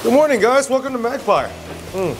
Good morning, guys. Welcome to Magpie. 嗯，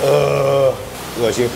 呃，恶心。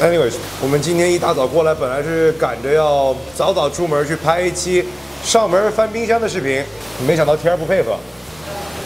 Anyways，我们今天一大早过来，本来是赶着要早早出门去拍一期上门翻冰箱的视频，没想到天儿不配合。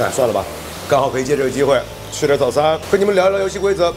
哎，算了吧，刚好可以借这个机会吃点早餐，和你们聊一聊游戏规则。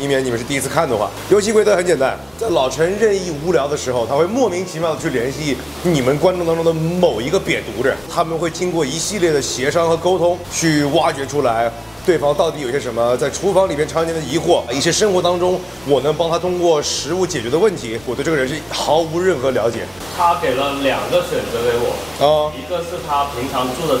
以免你们是第一次看的话，游戏规则很简单，在老陈任意无聊的时候，他会莫名其妙的去联系你们观众当中的某一个瘪犊子，他们会经过一系列的协商和沟通，去挖掘出来对方到底有些什么在厨房里面常见的疑惑，一些生活当中我能帮他通过食物解决的问题。我对这个人是毫无任何了解。他给了两个选择给我，啊，一个是他平常住的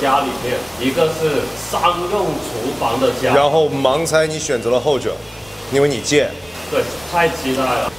家里面，一个是商用厨房的家。然后盲猜你选择了后者，因为你贱。对，太期待了。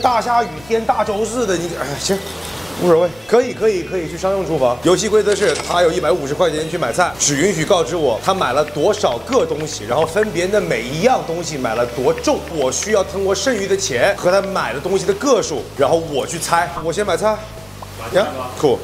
大下雨天大周四的，你哎行，无所谓，可以可以可以去商用厨房。游戏规则是他有一百五十块钱去买菜，只允许告知我他买了多少个东西，然后分别的每一样东西买了多重，我需要通过剩余的钱和他买的东西的个数，然后我去猜。我先买菜，买酷。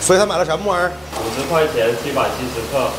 所以他买了什么玩意儿？五十块钱七百七十克，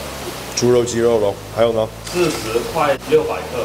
猪肉、鸡肉喽，还有呢？四十块六百克，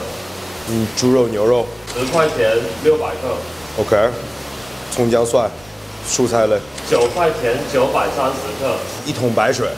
嗯，猪肉、牛肉十块钱六百克，，OK。葱姜蒜，蔬菜类，九块钱九百三十克。一桶白水。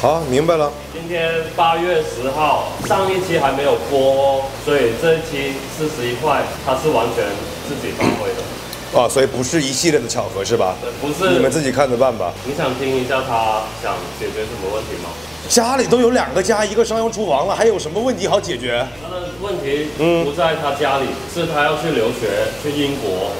好，明白了。今天八月十号，上一期还没有播哦，所以这一期四十一块，它是完全自己发挥的，啊，所以不是一系列的巧合是吧？对，不是你们自己看着办吧。你想听一下他想解决什么问题吗？家里都有两个家，一个商用厨房了，还有什么问题好解决？他的问题不在他家里，是他要去留学，去英国。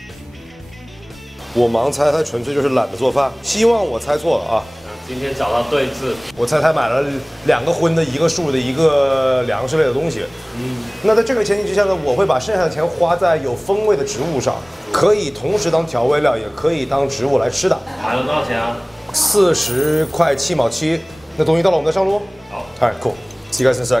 我盲猜他纯粹就是懒得做饭，希望我猜错了啊！今天找到对峙，我猜他买了两个荤的，一个素的，一个粮食类的东西。嗯，那在这个前提之下呢，我会把剩下的钱花在有风味的植物上，可以同时当调味料，也可以当植物来吃的。买了多少钱啊？四十块七毛七，那东西到了，我们再上路。好，哎，cool，膝盖伸伸。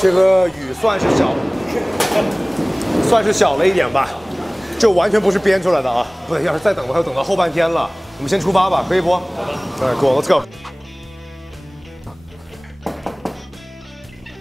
这个雨算是小，算是小了一点吧，这完全不是编出来的啊！不对，要是再等的话，要等到后半天了。我们先出发吧，可以不？哎，cool，let's go。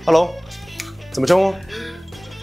Hello，怎么称呼？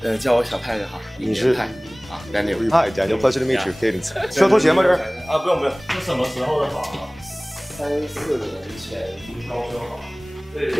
呃，叫我小派就好。你是派啊，Daniel。Hi, Daniel. Pleasure to meet you. Cadence. 需要拖鞋吗？这儿？啊，不用不用。是什么时候的房啊？三四年前装修好，这里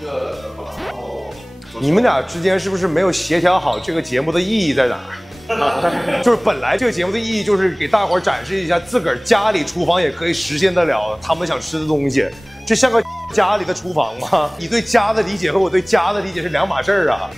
一个，然后你们俩之间是不是没有协调好这个节目的意义在哪儿？就是本来这个节目的意义就是给大伙儿展示一下自个儿家里厨房也可以实现得了他们想吃的东西，这像个 家里的厨房吗？你对家的理解和我对家的理解是两码事儿啊。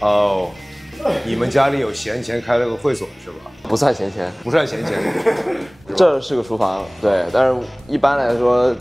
哦，你们家里有闲钱开了个会所是吧？不算闲钱，不算闲钱，这是个厨房，对，但是一般来说，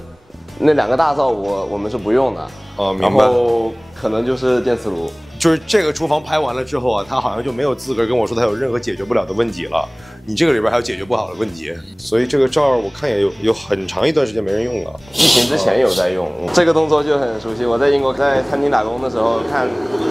那两个大灶我我们是不用的，然哦明白后可能就是电磁炉，就是这个厨房拍完了之后啊，他好像就没有资格跟我说他有任何解决不了的问题了。你这个里边还有解决不好的问题，所以这个罩我看也有有很长一段时间没人用了。疫情之前有在用，这个动作就很熟悉。我在英国在餐厅打工的时候，看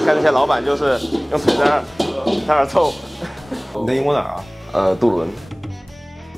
看那些老板就是用腿在那儿在那儿凑，你在英国哪儿啊？呃，杜伦，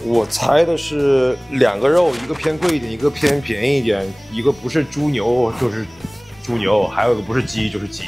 我猜的是两个肉，一个偏贵一点，一个偏便宜一点，一个不是猪牛就是猪牛，还有一个不是鸡就是鸡，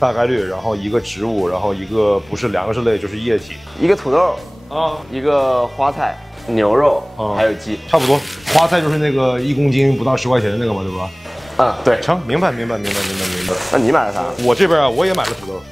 大概率。然后一个植物，然后一个不是粮食类就是液体一个土豆，啊，一个花菜，牛肉，哦还有鸡，差不多。花菜就是那个一公斤不到十块钱的那个嘛，对吧？嗯，对。成，明白明白明白明白明白。那你买了啥？我这边啊，我也买了土豆，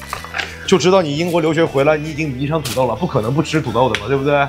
就知道你英国留学回来，你已经迷上土豆了，不可能不吃土豆的嘛，对不对？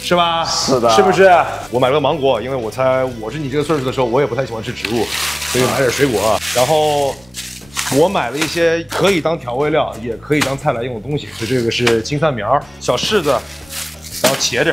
是吧？是的是不是？我买了个芒果，因为我猜我是你这个岁数的时候，我也不太喜欢吃植物，所以买点水果。然后我买了一些可以当调味料，也可以当菜来用的东西，就这个是青蒜苗、小柿子，然后茄子。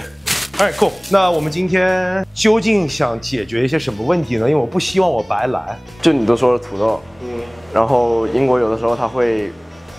哎，cool。那我们今天究竟想解决一些什么问题呢？因为我不希望我白来。就你都说了土豆，嗯，然后英国有的时候它会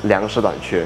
粮食短缺，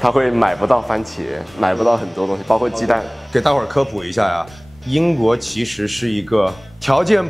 它会买不到番茄，买不到很多东西，包括鸡蛋。给大伙儿科普一下呀，英国其实是一个条件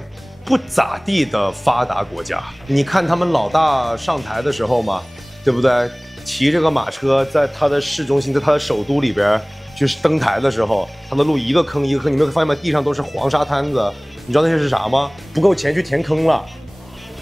不咋地的发达国家。你看他们老大上台的时候嘛，对不对？骑着个马车，在他的市中心，在他的首都里边，就是登台的时候，他的路一个坑一个坑，你没有发现吗？地上都是黄沙滩子，你知道那些是啥吗？不够钱去填坑了。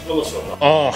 那么穷啊？啊、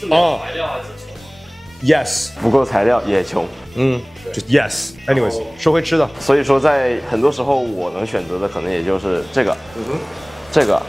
是没有材料还是穷？Yes，不够材料也穷。嗯，就 Yes。Anyways，说回吃的，所以说，在很多时候，我能选择的可能也就是这个，嗯这个，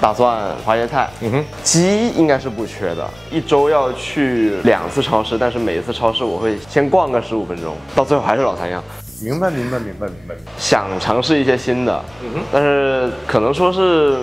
大蒜、花椰菜，嗯哼，鸡应该是不缺的。一周要去两次超市，但是每一次超市我会先逛个十五分钟，到最后还是老三样。明白明白明白明白。想尝试一些新的，嗯哼但是可能说是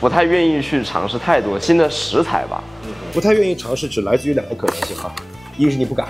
不太愿意去尝试太多新的食材吧。嗯不太愿意尝试，只来自于两个可能性啊，一是你不敢，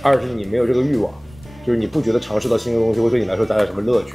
二是你没有这个欲望，就是你不觉得尝试到新的东西会对你来说带来什么乐趣。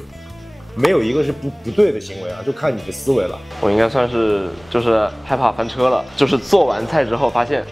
没有一个是不不对的行为啊，就看你的思维了。我应该算是就是害怕翻车了，就是做完菜之后发现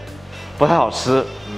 不太好吃，嗯，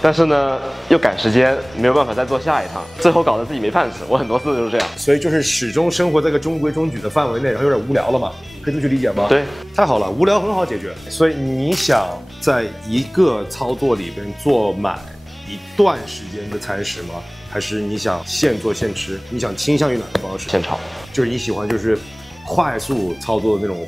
但是呢又赶时间，没有办法再做下一趟，最后搞得自己没饭吃。我很多次都是这样。所以就是始终生活在一个中规中矩的范围内，然后有点无聊了嘛，可以这么去理解吗？对，太好了，无聊很好解决。所以你想在一个操作里边做满一段时间的餐食吗？还是你想现做现吃？你想倾向于哪个方式？现炒，就是你喜欢就是快速操作的那种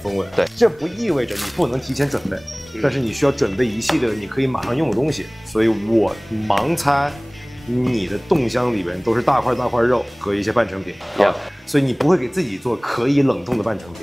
风味。对这不意味着你不能提前准备，但是你需要准备一系列你可以马上用的东西。所以我盲猜。你的冻箱里边都是大块大块肉和一些半成品 Yeah 所以你不会给自己做可以冷冻的半成品，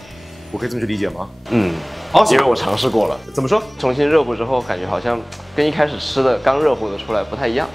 我可以这么去理解吗？嗯，好因为我尝试过了，怎么说？重新热乎之后，感觉好像跟一开始吃的刚热乎的出来不太一样，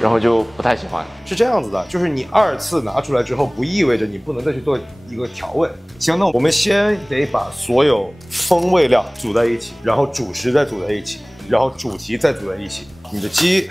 然后就不太喜欢。是这样子的，就是你二次拿出来之后，不意味着你不能再去做一个调味。行，那我们先得把所有风味料组在一起，然后主食再组在一起，然后主题再组在一起。你的鸡，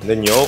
你的牛，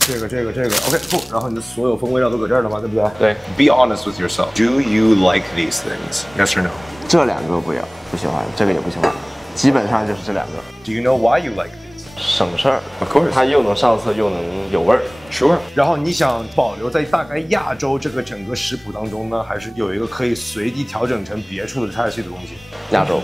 这个这个这个，OK 不，然后你的所有风味料都搁这儿了嘛，对不对？对，Be honest with yourself. Do you like these things? Yes or no? 这两个不要，不喜欢，这个也不喜欢，基本上就是这两个，Do you know why you like these? 省事儿。Of course. 它又能上色，又能有味儿。Sure。然后你想保留在大概亚洲这个整个食谱当中呢，还是有一个可以随地调整成别处的菜系的东西亚洲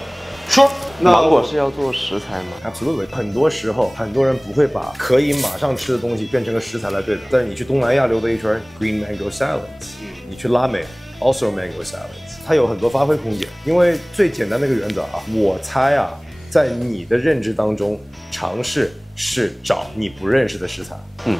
，？Sure。芒果是要做食材吗？Absolutely，很多时候很多人不会把可以马上吃的东西变成个食材来对待。但是你去东南亚溜达一圈，green mango salads，你去拉美，also mango salads，它有很多发挥空间。因为最简单的一个原则啊，我猜啊，在你的认知当中，尝试是找你不认识的食材。嗯。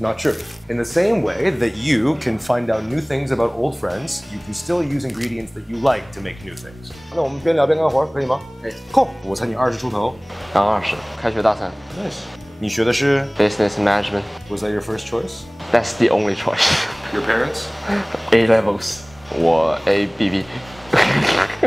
Not true. In the same way that you can find out new things about old friends, you can still use ingredients that you like to make new things. 那我们边聊边干活，可以吗？可以。Cool。我猜你二十出头。刚二十，开学大三 Nice。你学的是 Business Management。 Was that your first choice? That's the only choice. Your parents? A levels，我 A B B，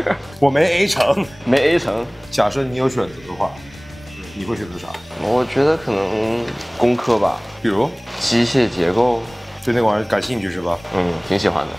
我没 A 成。没 A 成。假设你有选择的话，你会选择啥？我觉得可能工科吧，比如机械结构，对那个玩意儿感兴趣是吧？嗯，挺喜欢的。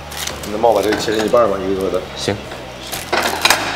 你能帮我把这个切成一半吗？一个个的，行，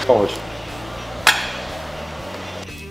放回去。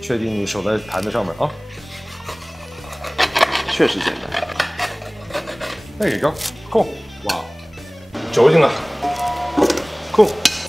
确定你手在盘子上面啊？确实简单。那也行，够，哇，轴行啊，酷。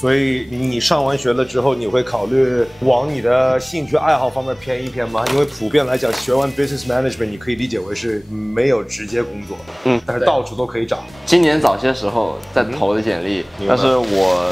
所以你上完学了之后，你会考虑往你的兴趣爱好方面偏一偏吗？因为普遍来讲，学完 business management，你可以理解为是没有直接工作，嗯但是到处都可以找。今年早些时候在投的简历，但是我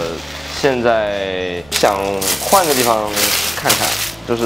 现在想换个地方看看，就是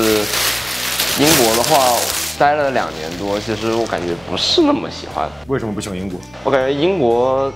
英国的话，待了两年多，其实我感觉不是那么喜欢。为什么不喜欢英国？我感觉英国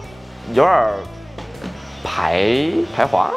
有点儿排排华，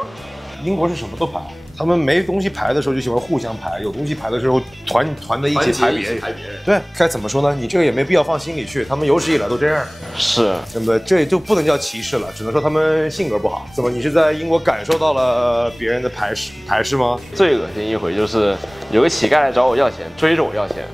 英国是什么都排，他们没东西排的时候就喜欢互相排，有东西排的时候团团在一起排别人。对，该怎么说呢？你这个也没必要放心里去，他们有史以来都这样，是对不对？这就不能叫歧视了，只能说他们性格不好。怎么？你是在英国感受到了别人的排斥排斥吗？最恶心一回就是有个乞丐来找我要钱，追着我要钱，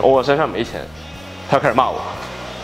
我身上没钱，他就开始骂我，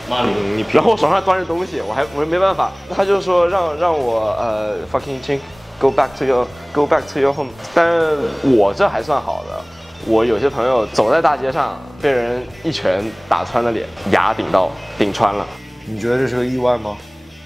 骂你，嗯，你然后我手上端着东西，我还我没办法，他就说让让我呃 fucking chink go back to your go back to your home，但是我这还算好的，我有些朋友走在大街上被人一拳打穿了脸，牙顶到顶穿了，你觉得这是个意外吗？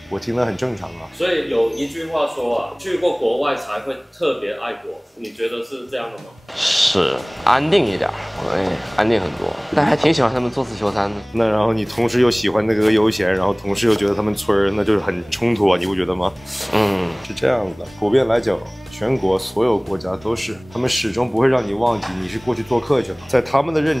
我听了很正常啊。所以有一句话说啊，去过国外才会特别爱国，你觉得是这样的吗？是是安定一点儿，哎，安定很多，但还挺喜欢他们做四休三的。那然后你同时又喜欢那个悠闲，然后同时又觉得他们村儿那就是很冲突啊，你不觉得吗？嗯，是这样的，普遍来讲，全国所有国家都是，他们始终不会让你忘记你是过去做客去了。在他们的认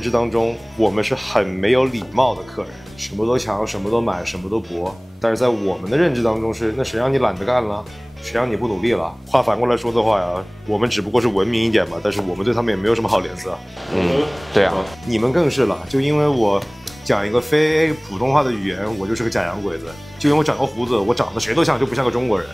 知当中，我们是很没有礼貌的客人，什么都抢，什么都买，什么都博。但是在我们的认知当中是，那谁让你懒得干了？谁让你不努力了？话反过来说的话呀，我们只不过是文明一点嘛，但是我们对他们也没有什么好脸色。嗯，对啊，你们更是了，就因为我讲一个非普通话的语言，我就是个假洋鬼子；就因为我长个胡子，我长得谁都像，就不像个中国人，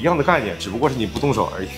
一样的概念，只不过是你不动手而已。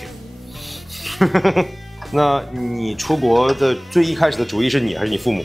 那你出国的最一开始的主意是你还是你父母？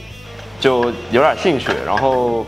就有点兴趣，然后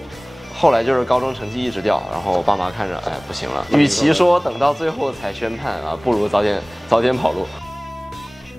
后来就是高中成绩一直掉，然后我爸妈看着，哎，不行了，与其说等到最后才宣判啊，不如早点早点跑路。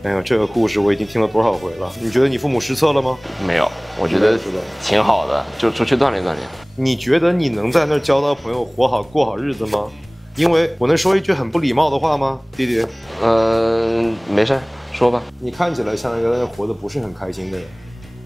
哎呀，这个故事我已经听了多少回了？你觉得你父母失策了吗？没有，我觉得挺好的，就出去锻炼锻炼。你觉得你能在那儿交到朋友，活好过好日子吗？因为我能说一句很不礼貌的话吗，弟弟？嗯、没事，说吧。你看起来像一个活得不是很开心的人，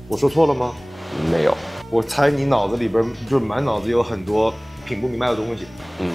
我说错了吗？没有，我猜你脑子里边就是满脑子有很多品不明白的东西，嗯，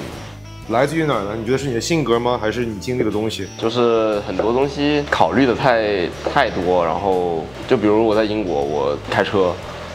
来自于哪儿呢？你觉得是你的性格吗？还是你经历的东西？就是很多东西考虑的太太多，然后就比如我在英国，我开车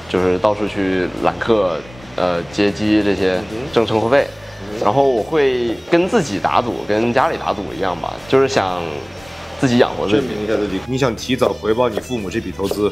就是到处去揽客、呃接机这些挣生活费，然后我会跟自己打赌，跟家里打赌一样吧，就是想自己养活自己。证，明一下自己，你想提早回报你父母这笔投资，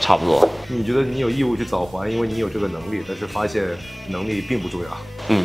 差不多。你觉得你有义务去早还，因为你有这个能力，但是发现能力并不重要，嗯，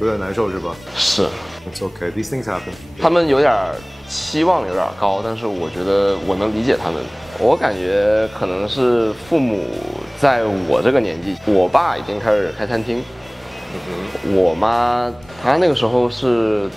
有点难受是吧？是，？It's okay, these things happen. 他们有点期望有点高，但是我觉得我能理解他们。我感觉可能是父母在我这个年纪，我爸已经开始开餐厅，嗯我妈她那个时候是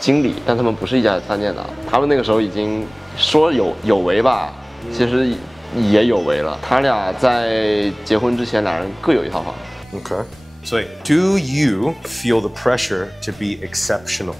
经理，但他们不是一家饭店的，他们那个时候已经说有有为吧，其实也有为了。他俩在结婚之前，俩人各有一套房。Okay. 所以，Do you feel the pressure to be exceptional?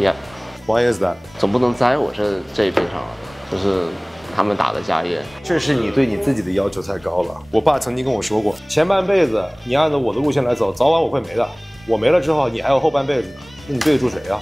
Yeah，Why is that? 总不能栽我这这一片上了，就是他们打的家业。这是你对你自己的要求太高了。我爸曾经跟我说过，前半辈子你按照我的路线来走，早晚我会没的。我没了之后，你还有后半辈子呢，那你对得住谁呀、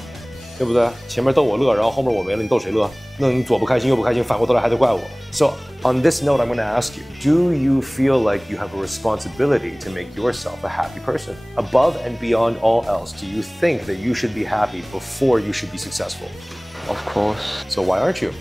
对不对？前面逗我乐，然后后面我没了，你逗谁乐？那你左不开心右不开心，反过头来还得怪我。So on this note, I'm going to ask you: Do you feel like you have a responsibility to make yourself a happy person above and beyond all else? Do you think that you should be happy before you should be successful? Of course， So why aren't you?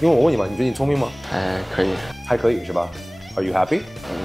因为我问你嘛，你觉得你聪明吗？哎，可以还可以是吧？Are you happy?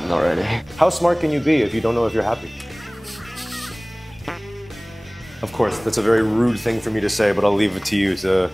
，Not really。 How smart can you be if you don't know if you're happy? Of course, that's a very rude thing for me to say, but I'll leave it to you to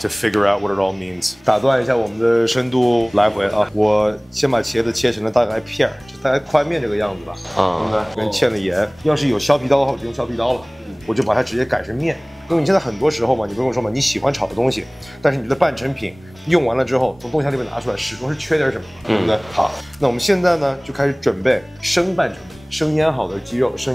to figure out what it all means. 打断一下我们的深度来回啊，我先把茄子切成了大概片儿，就大概宽面这个样子吧，啊对不对？跟芡了盐，要是有削皮刀的话，我就用削皮刀了，我就把它直接改成面。因为你现在很多时候嘛，你不是跟我说嘛，你喜欢炒的东西，但是你的半成品用完了之后，从冻箱里面拿出来，始终是缺点什么，对不对？好，那我们现在呢就开始准备生半成品。生腌好的鸡肉，生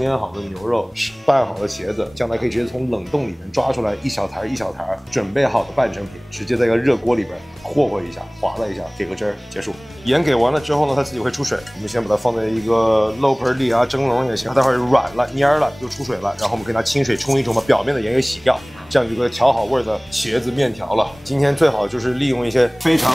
腌好的牛肉，拌好的茄子，将来可以直接从冷冻里面抓出来一小台一小台，准备好的半成品，直接在一个热锅里边霍霍一下，划拉一下，给个汁儿，结束。盐给完了之后呢，它自己会出水，我们先把它放在一个漏盆里啊，蒸笼也行，待会儿软了、蔫了就出水了，然后我们可以拿清水冲一冲，把表面的盐给洗掉，这样就可以调好味的茄子面条了。今天最好就是利用一些非常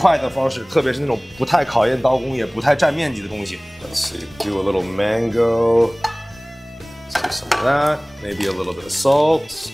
快的方式，特别是那种不太考验刀工也不太占面积的东西。Let's see, do a little mango, let's do some of that, maybe a little bit of salt.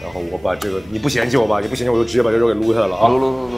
然后我把这个，你不嫌弃我吧？你不嫌弃我就直接把这肉给撸下来了啊。撸撸撸撸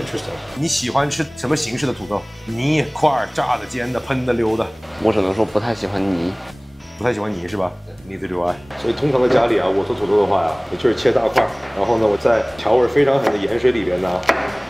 ，Interesting。你喜欢吃什么形式的土豆？泥、块儿、炸的、煎的、喷的、溜的？我只能说不太喜欢泥。不太喜欢泥是吧？Neither do I。所以通常在家里啊，我做土豆的话呀、也就是切大块儿，然后呢，我在调味非常狠的盐水里边呢，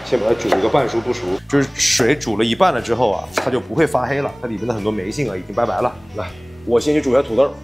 先把它煮一个半熟不熟，就是水煮了一半了之后啊，它就不会发黑了，它里面的很多酶性啊已经拜拜了。来，我先去煮一下土豆。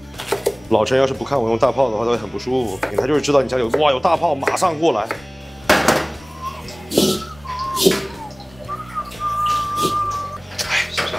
老陈要是不看我用大炮的话，他会很不舒服，他就是知道你家有哇有大炮，马上过来。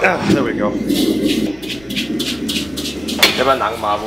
啊，There we go。要不然拿个抹布？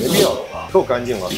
没必要啊，够干净了。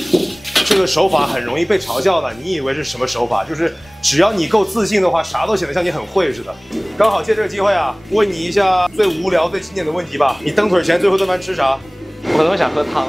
这个手法很容易被嘲笑的。你以为是什么手法？就是只要你够自信的话，啥都显得像你很会似的。刚好借这个机会啊，问你一下最无聊、最经典的问题吧。你蹬腿前最后顿饭吃啥？我可能想喝汤，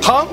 汤？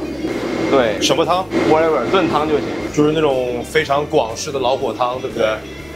对什么汤？，whatever，炖汤就行。就是那种非常广式的老火汤，对不对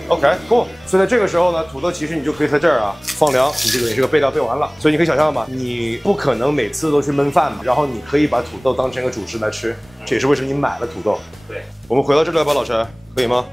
？OK，cool。所以在这个时候呢，土豆其实你就可以在这儿啊放凉，你这个也是个备料备完了。所以你可以想象吧，你不可能每次都去焖饭嘛，然后你可以把土豆当成一个主食来吃，这也是为什么你买了土豆。对，我们回到这里来吧，老陈，可以吗？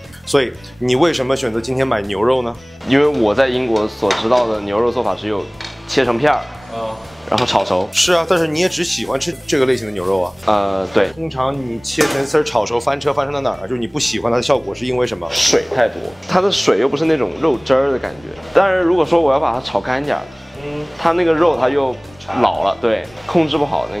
所以你为什么选择今天买牛肉呢？因为我在英国所知道的牛肉做法只有切成片儿，呃，然后炒熟。是啊，但是你也只喜欢吃这个类型的牛肉啊。呃，对，通常你切成丝儿炒熟翻车翻车到哪儿啊？就是你不喜欢它的效果是因为什么？水太多，它的水又不是那种肉汁儿的感觉。但是，如果说我要把它炒干点儿，嗯，它那个肉它又老了，对，控制不好那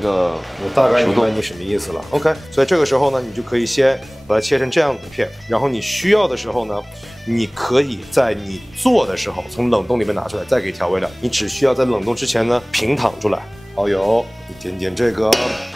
个。我大概明白你什么意思了。OK，所以这个时候呢，你就可以先把它切成这样的片，然后你需要的时候呢，你可以在你做的时候从冷冻里面拿出来，再给调味料。你只需要在冷冻之前呢平躺出来。蚝油，一点点这个。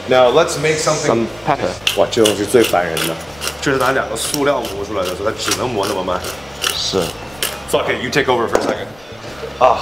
Now let's make something. Some pepper 哇，这种是最烦人的，这是拿两个塑料磨出来的，所以它只能磨那么慢。是 Fuck it, you take over for a second. 啊，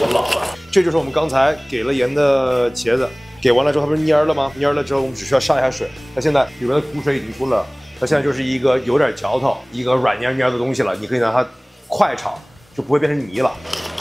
我老了。这就是我们刚才给了盐的茄子，给完了之后它不是蔫了吗？蔫了之后我们只需要上一下水。它现在里面的苦水已经出了，它现在就是一个有点嚼头、一个软蔫蔫的东西了。你可以拿它快炒，就不会变成泥了。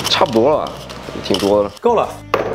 差不多了，挺多的了。够了。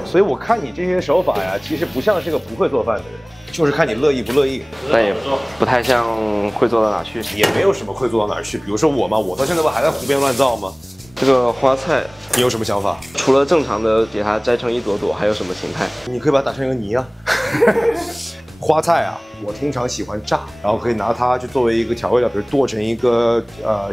所以我看你这些手法呀，其实不像是个不会做饭的人，就是看你乐意不乐意。但也不太像会做到哪去。也没有什么会做到哪去。比如说我嘛，我到现在不还在胡编乱造吗？这个花菜你有什么想法？除了正常的给它摘成一朵朵，还有什么形态？你可以把它打成一个泥啊。花菜啊，我通常喜欢炸，然后可以拿它去作为一个调味料，比如剁成一个呃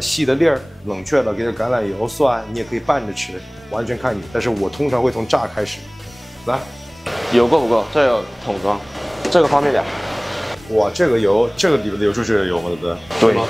细的粒儿，冷却了，给点橄榄油、蒜，你也可以拌着吃，完全看你。但是我通常会从炸开始。来，油够不够？这有桶装，这个方便点。哇，这个油，这个里面的油就是这个油吗？对不对？对吗？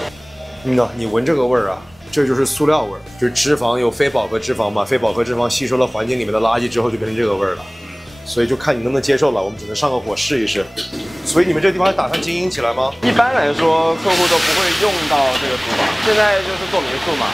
嗯呐，你闻这个味儿啊，这就是塑料味儿，就是脂肪有非饱和脂肪嘛，非饱和脂肪吸收了环境里面的垃圾之后就变成这个味儿了。所以就看你能不能接受了，我们只能上个火试一试。所以你们这个地方打算经营起来吗？一般来说，客户都不会用到这个厨房。现在就是做民宿嘛，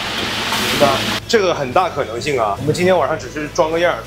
是吧？这个很大可能性啊。我们今天晚上只是装个样儿，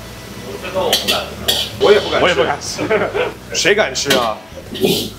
这个我不敢吃，我也不敢吃，我也不敢吃。谁敢吃啊？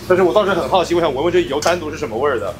但是我倒是很好奇，我想闻闻这油单独是什么味儿的。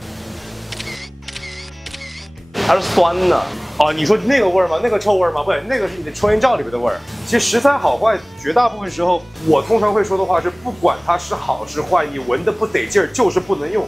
它是酸的。哦，你说那个味儿吗？那个臭味儿吗？不，那个是你的抽烟罩里面的味儿。其实食材好坏，绝大部分时候，我通常会说的话是，不管它是好是坏，你闻的不得劲儿，就是不能用。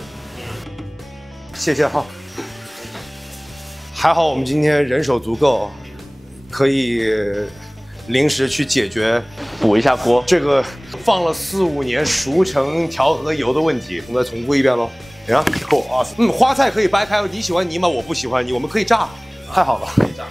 谢谢哈。还好我们今天人手足够，可以临时去解决补一下锅。这个放了四五年熟成调和油的问题，我们再重复一遍喽。行，cool awesome。嗯，花菜可以掰开，你喜欢泥吗？我不喜欢泥，我们可以炸，太好了。可以炸。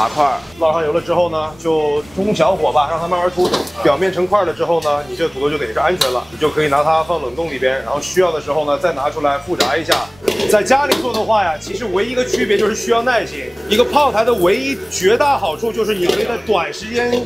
炸块儿，烙上油了之后呢，就中小火吧，让它慢慢突，表面成块了之后呢，你这土豆就等于是安全了，你就可以拿它放冷冻里边，然后需要的时候呢，再拿出来复炸一下。在家里做的话呀，其实唯一一个区别就是需要耐心。一个炮台的唯一绝大好处就是你可以在短时间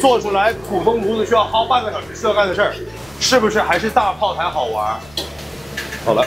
做出来普通炉子需要耗半个小时需要干的事儿，是不是还是大炮台好玩？好了，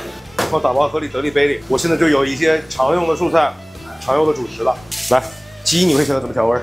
放打包盒里得力杯里，我现在就有一些常用的素菜，常用的主食了。来，鸡你会选择怎么调味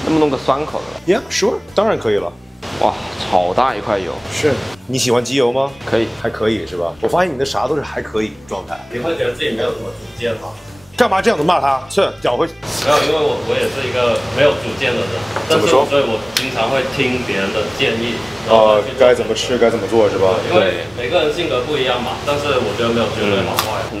能不弄个酸口的？？Yeah, sure，当然可以了。哇，好大一块油，是你喜欢鸡油吗？可以。还可以是吧？我发现你的啥都是还可以状态。你会觉得自己没有什么主见吗？干嘛这样子骂他？是屌回去。没有，因为我我也是一个没有主见的人，怎么说所以我经常会听别人的建议，呃该怎么吃该怎么做是吧？因为每个人性格不一样嘛，但是我觉得没有绝对好坏。很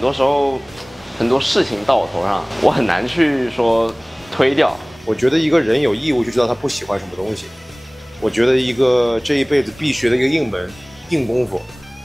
多时候，很多事情到我头上，我很难去说推掉。我觉得一个人有义务去知道他不喜欢什么东西。我觉得一个这一辈子必学的一个硬门、硬功夫，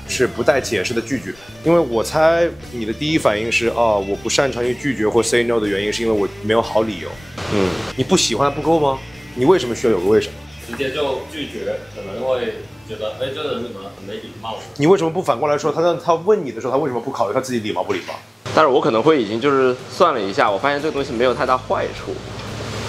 是不带解释的拒绝。因为我猜你的第一反应是啊，我不擅长于拒绝或 say no 的原因是因为我没有好理由。嗯，你不喜欢不够吗？你为什么需要有个为什么？直接就拒绝，可能会觉得，哎，这个人怎么很没礼貌？你为什么不反过来说他让他问你的时候，他为什么不考虑他自己礼貌不礼貌？但是我可能会已经就是算了一下，我发现这个东西没有太大坏处，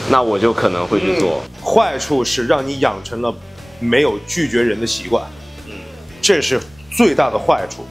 那我就可能会去做。坏处是让你养成了没有拒绝人的习惯，嗯，这是最大的坏处。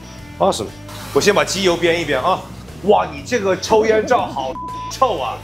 Awesome，我先把机油煸一煸啊。哇，你这个抽烟罩好臭啊！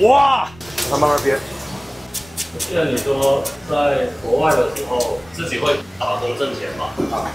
哇，让它慢慢煸。记得你说在国外的时候自己会打工挣钱嘛？啊，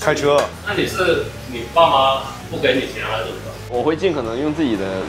开车。那你是你爸妈不给你钱还是怎么的？我会尽可能用自己的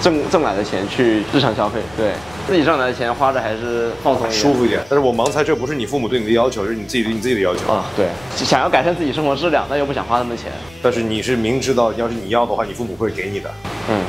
挣挣来的钱去日常消费，对自己挣来的钱花着还是放松一点，舒服一点。但是我盲猜这不是你父母对你的要求，是你自己对你自己的要求。啊。对，想要改善自己生活质量，但又不想花那么钱。但是你是明知道，要是你要的话，你父母会给你的。嗯，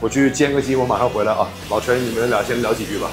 我去煎个鸡，我马上回来啊。老陈，你们俩先聊几句吧。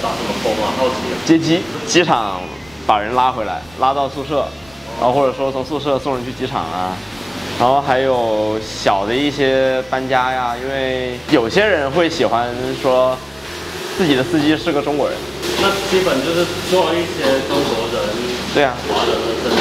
打什么工啊？好奇啊。接机，机场把人拉回来，拉到宿舍，然后或者说从宿舍送人去机场啊，然后还有小的一些搬家呀，因为有些人会喜欢说自己的司机是个中国人，那基本就是做一些中国人、对啊。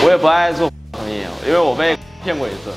我也不爱做生意，因为我被骗过一次，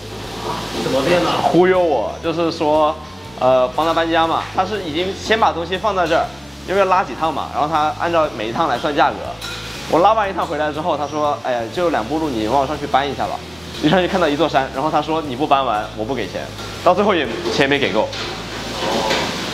怎么骗呢？忽悠我，就是说，呃，帮他搬家嘛，他是已经先把东西放在这儿，因为要拉几趟嘛，然后他按照每一趟来算价格。我拉完一趟回来之后，他说，哎呀，就两步路，你往上去搬一下吧。一上去看到一座山，然后他说你不搬完我不给钱，到最后也钱没给够，哦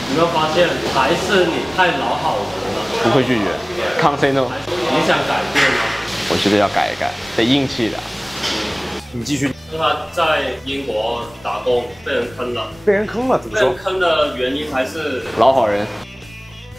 有没有发现还是你太老好人了？不会拒绝，can't say no。你想改变吗？我觉得要改一改，得硬气的。你继续。那他在英国打工被人坑了，被人坑了，怎么说被人？坑的原因还是，老好人，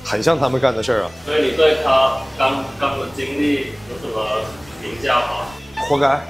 很像他们干的事儿啊，所以你对他刚刚的经历有什么评价吗？活该。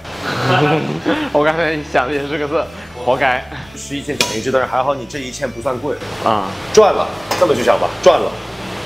我刚才想的也是这个字，活该是一欠长一智，但是还好你这一欠不算贵，啊、赚了。这么去想吧，赚了。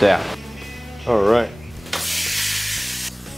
对啊，All right，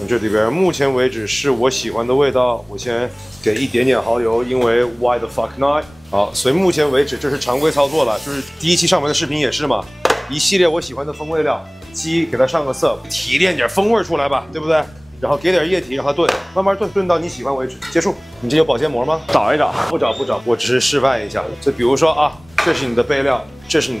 我这里边目前为止是我喜欢的味道，我先给一点点蚝油，因为 Why the fuck not？好，所以目前为止这是常规操作了，就是第一期上面的视频也是嘛，一系列我喜欢的风味料，鸡给它上个色，提炼点风味出来吧，对不对？然后给点液体让它炖，慢慢炖，炖到你喜欢为止，结束。你这有保鲜膜吗？找一找，不找不找，我只是示范一下。就比如说啊，这是你的备料，这是你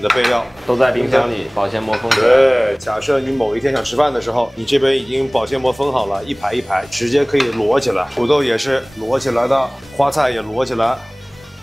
的备料，都在冰箱里，保鲜膜封起来。对，假设你某一天想吃饭的时候，你这边已经保鲜膜封好了，一排一排，直接可以摞起来。土豆也是摞起来的，花菜也摞起来。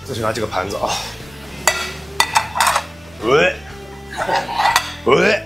再去拿这个盘子啊，喂，喂，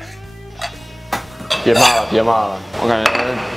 别骂了，别骂了，我感觉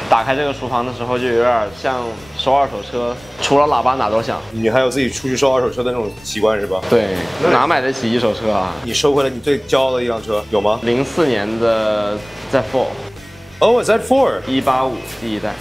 打开这个厨房的时候就有点像收二手车，除了喇叭哪都响。你还有自己出去收二手车的那种习惯是吧？对，哪买得起一手车啊？你收回来你最骄傲的一辆车有吗零四年的 Z4？Oh, is that four? 一八五第一代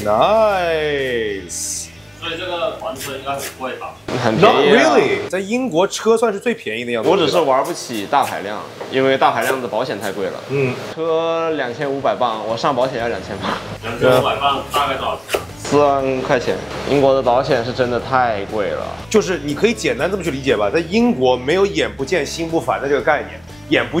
，Nice. 所以这个房车应该很贵吧？很便宜、啊。really. 在英国车算是最便宜的样子。我只是玩不起大排量，因为大排量的保险太贵了。嗯，车两千五百磅，我上保险要两千磅，两千五百磅大概多少钱？四万块钱。英国的保险是真的太贵了。就是你可以简单这么去理解吧，在英国没有眼不见心不烦的这个概念，眼不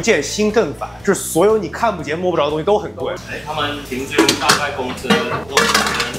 见心更烦，就是所有你看不见摸不着的东西都很贵。哎，他们平均大概工资，如果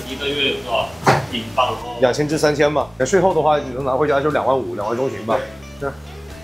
一个月有多少英镑？两千至三千吧，那税后的话，你能拿回家就是两万五，两万中旬吧。是，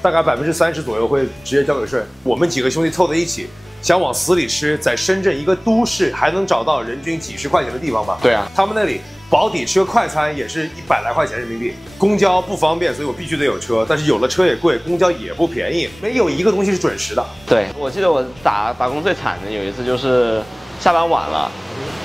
大概百分之三十左右会直接交给税。我们几个兄弟凑在一起，想往死里吃，在深圳一个都市还能找到人均几十块钱的地方吧？对啊他们那里保底吃个快餐也是一百来块钱人民币。公交不方便，所以我必须得有车，但是有了车也贵，公交也不便宜，没有一个东西是准时的。对，我记得我打打工最惨的有一次就是下班晚了，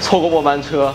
错过末班车，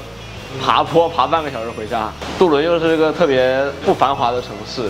爬坡爬半个小时回家。杜伦又是个特别不繁华的城市，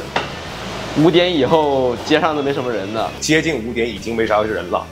五点以后街上都没什么人的。接近五点已经没啥人了，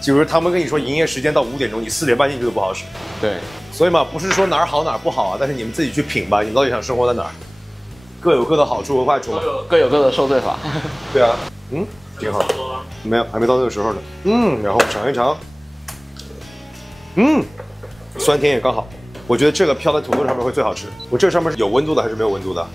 就是他们跟你说营业时间到五点钟，你四点半进去都不好使。对，所以嘛，不是说哪儿好哪儿不好啊，但是你们自己去品吧，你们到底想生活在哪儿，各有各的好处和坏处嘛都。有各有各的受罪法。对啊，嗯，挺好。没有，还没到那个时候呢。嗯，然后尝一尝，嗯，酸甜也刚好。我觉得这个飘在土豆上面会最好吃。我这上面是有温度的还是没有温度的？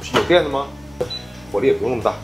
是有电的吗？火力也不用那么大。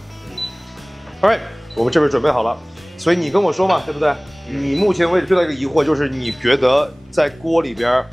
All right，我们这边准备好了，所以你跟我说嘛，对不对？你目前为止最大一个疑惑就是你觉得在锅里边儿，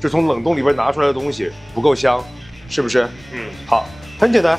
就从冷冻里边拿出来的东西不够香，是不是？嗯，好，很简单。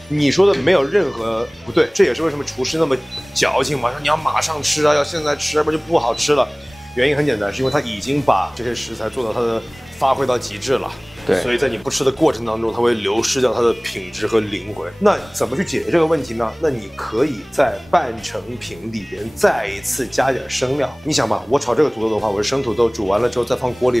你说的没有任何不对，这也是为什么厨师那么矫情嘛，说你要马上吃啊，要现在吃，要不然就不好吃了。原因很简单，是因为他已经把这些食材做到它的发挥到极致了。对所以在你不吃的过程当中，它会流失掉它的品质和灵魂。那怎么去解决这个问题呢？那你可以在半成品里边再一次加点生料。你想吧，我炒这个土豆的话，我是生土豆，煮完了之后再放锅里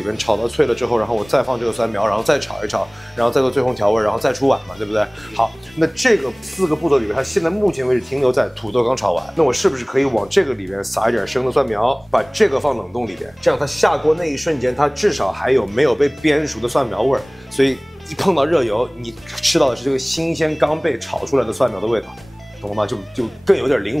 边炒到脆了之后，然后我再放这个蒜苗，然后再炒一炒，然后再做最后调味，然后再出碗嘛，对不对？好，那这个四个步骤里边，它现在目前为止停留在土豆刚炒完，那我是不是可以往这个里边撒一点生的蒜苗，把这个放冷冻里边，这样它下锅那一瞬间，它至少还有没有被煸熟的蒜苗味儿，所以一碰到热油，你吃到的是这个新鲜刚被炒出来的蒜苗的味道，懂了吗？就就更有点灵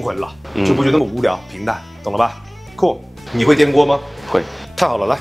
魂了，就不觉得那么无聊平淡，懂了吧？酷，你会颠锅吗？会太好了，来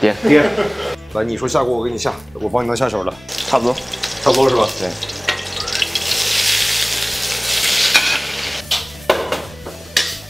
颠颠，来你说下锅我给你下，我帮你拿下手了，差不多。差不多是吧？对，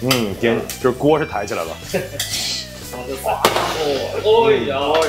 嗯，颠，就是锅是抬起来了。哦哦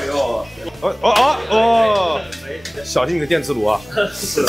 呦，哦哦哦哦，小心你的电磁炉啊！是，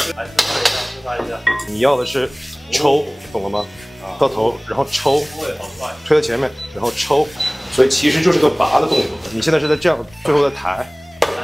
你要的是抽，懂了吗？到头，然后抽，推到前面，然后抽，所以其实就是个拔的动作。你现在是在这样，最后再抬，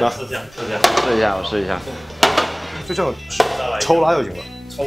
来，是这样，是这样，试一下，我试一下。就这样，抽拉就行了。抽，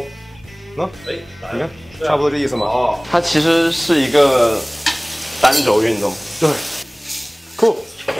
喏，哎，你看，差不多这意思嘛。哦，它其实是一个单轴运动。对，酷，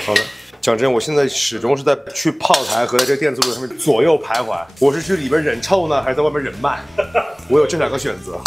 好了。讲真，我现在始终是在去炮台和在这个电磁炉上面左右徘徊。我是去里边忍臭呢，还是在外面忍慢？我有这两个选择。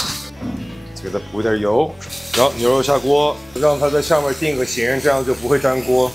给它补点油，然后牛肉下锅，让它在下面定个型，这样就不会粘锅。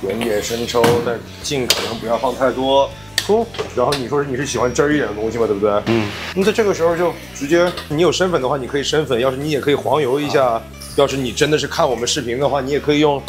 点点生抽，但尽可能不要放太多。哦，然后你说你是喜欢汁儿一点的东西嘛，对不对？嗯。那在这个时候就直接，你有生粉的话，你可以生粉；要是你也可以黄油一下；要是你真的是看我们视频的话，你也可以用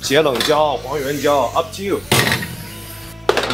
解冷椒、黄原椒，up to you。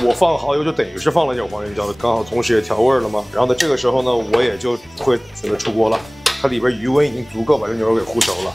我放蚝油就等于是放了点黄原椒的，刚好同时也调味了嘛。然后呢，这个时候呢，我也就会准备出锅了。它里边余温已经足够把这牛肉给烀熟了，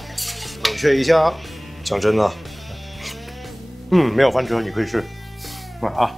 冷却一下。讲真的，嗯，没有翻车，你可以试。来啊，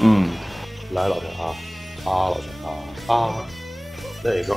嗯，来老陈啊，啊老陈啊啊，那个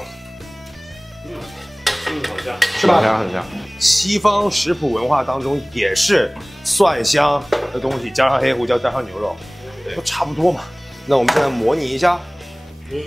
嗯，好像，是吧很像很像。西方食谱文化当中也是蒜香的东西，加上黑胡椒，加上牛肉，都差不多嘛。那我们现在模拟一下，嗯，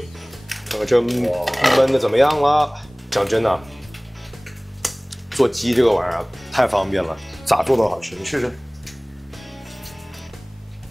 看看这焖的怎么样了。讲真的，做鸡这个玩意儿太方便了，咋做都好吃。你试试。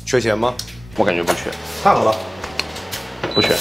缺钱吗？我感觉不缺，太好了，不缺。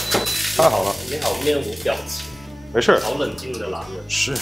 太好了，你好面无表情，没事儿。好冷静的男人，是，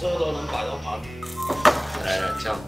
这都能摆到盘，来，这样，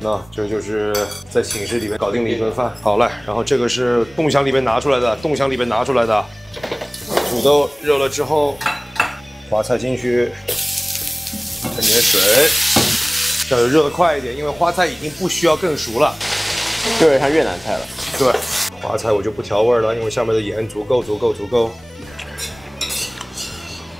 那这就是在寝室里面搞定了一顿饭。好嘞，然后这个是冻箱里面拿出来的，冻箱里面拿出来的土豆热了之后，花菜进去，喷点水，这样就热的快一点，因为花菜已经不需要更熟了。就有点像越南菜了。对，花菜我就不调味了，因为下面的盐足够足够足够。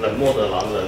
冷漠的男人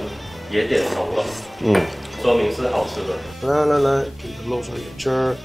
也点头了，嗯，说明是好吃的。来来来，给它露上点汁儿，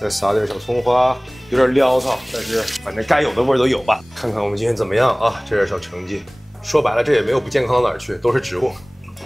再撒点小葱花，有点潦草，但是反正该有的味儿都有吧。看看我们今天怎么样啊？这点小成绩，说白了这也没有不健康到哪儿去，都是植物。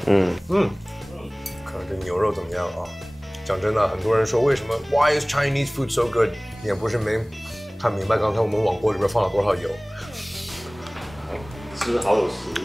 嗯，嗯，看看这牛肉怎么样啊？讲真的，很多人说为什么 Why is Chinese food so good？也不是没看明白刚才我们往锅里边放了多少油。吃好有食欲。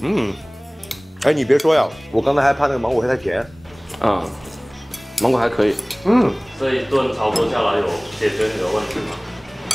嗯，哎，你别说呀，我刚才还怕那个芒果会太甜。啊、芒果还可以。嗯，这一顿操作下来有解决你的问题吗？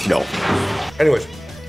有。Anyways，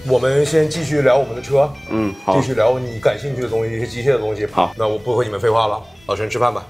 我们先继续聊我们的车，嗯，好继，续聊你感兴趣的东西，一些机械的东西。好那我不和你们废话了，老陈吃饭吧。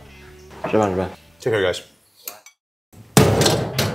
吃饭吃饭。Take care, guys。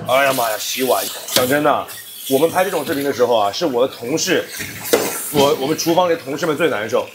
哎呀妈呀，洗碗！讲真的，我们拍这种视频的时候啊，是我的同事，我我们厨房里的同事们最难受，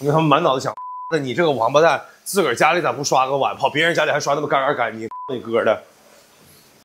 因为他们满脑子想，那你这个王八蛋，自个儿家里咋不刷个碗，跑别人家里还刷那么干干干净，那哥的。